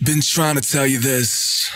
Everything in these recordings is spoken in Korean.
Been trying to tell you this.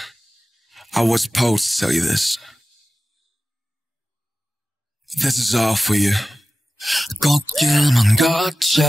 I was supposed to tell you this. This is all for you. 꽃길만 걷자.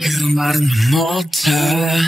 그런 말은 못해.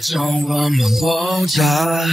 좋아만 보자.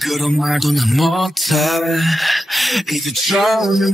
그런 말도 난 못해. 이제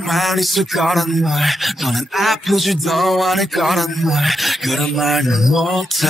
말 있을 거란 말. 너는 아프지도 않을 거란 말. 그런 말은 못해.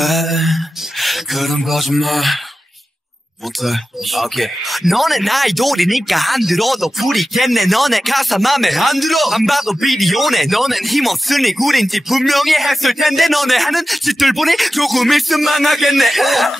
그런 거짓말 못해 오케이. 너네 아이돌이니까 안 들어도 부리겠네. 너네 가사 맘에 안 들어. 안 봐도 비디오네. 너넨 힘없으니 구린지 분명히 했을 텐데 너네 하는 짓들 보니 조금 있으면 망하겠네.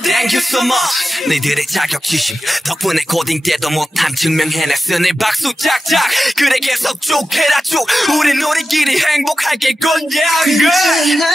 Thank you so much. 너희들의 자격지심 덕분에 고딩 때도 못한 증명해냈으니 박수 짝짝. 그래 계속 쭉 해라 쭉. 우린 우리끼리 행복하게 건양 괜찮아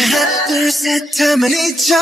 진짜 하나 둘셋 하면 잊어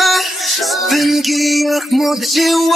슬픈 기억 모두 지워.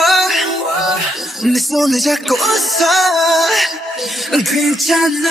내 손을 잡고 웃어. 괜찮아.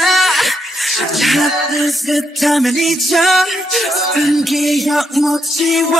진짜 하나 둘셋 하면 잊어 슬픈 기억 모두 지워.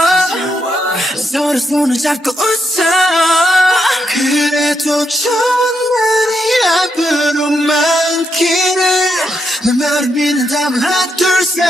서로 손을 잡고 웃어. 그래도 좋은 날이 앞으로 많기를. 내 말을 믿는다면 하나 둘셋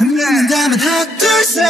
믿는다면 하나 둘셋.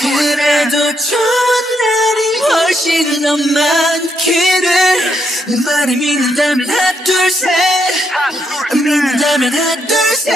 그래도 좋은 날이 훨씬 더 많기를. 내 말을 믿는다면 하나 둘셋. 믿는다면 하나 둘셋.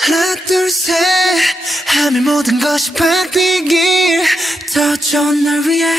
하나 둘셋. 하면 모든 것이 바뀌길. 더 좋은 날 위해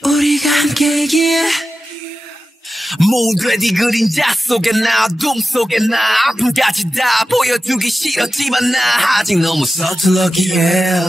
우리가 함께이 네 그림자 속에 나 어둠 속에 나. 아픔까지 다 보여주기 싫었지만 나 아직 너무 서툴러기에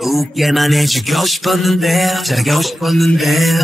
웃게만 해주고 싶었는데 잘하고 싶었는데.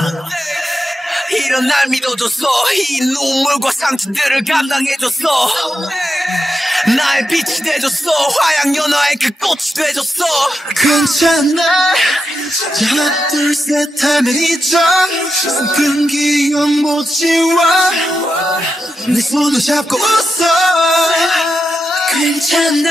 이런 날 믿어줬어 이 눈물과 상처들을 감당해줬어 나의 빛이 돼줬어. 화양 연화의 그 꽃이 돼줬어. 괜찮아? 하나 둘셋 하면 잊어. 슬픈 기억 못 지워. 내 손을 잡고 웃어. 괜찮아?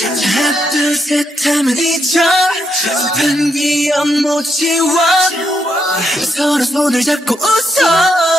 하나 둘셋 하면 잊어. 슬픈 기억 못 지워. 서로 손을 잡고 웃어.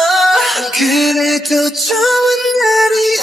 그래도 좋은 날이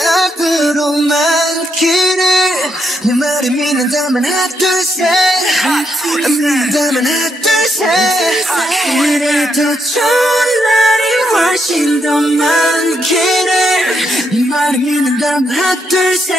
믿는다면 하나 둘셋 믿는다면 하나 둘셋 그래도 좋은 날이 훨씬 더 많기를 내 말을 믿는다면 하나 둘셋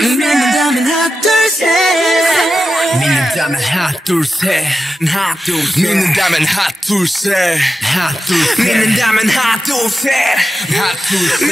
믿는다면 하나 둘셋 믿는다면 하나 둘셋 하나 둘셋 믿는다면 하나 둘셋 하나 둘셋 믿는다면 하나 둘셋 하나 둘셋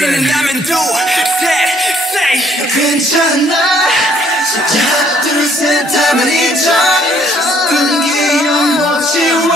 괜찮아 하나 둘셋 하면 잊어 기억 못 지워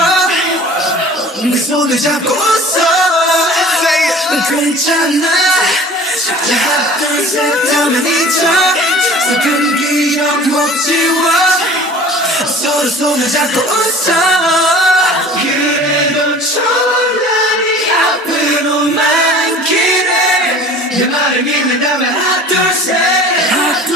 내 손을 잡고 웃어 괜찮아 하나 둘셋 하면 잊어 기억 못 지워 서로 손을 잡고 웃어 그래도 좋은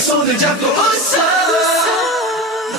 손을 잡고 웃어.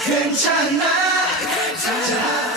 괜찮아? 자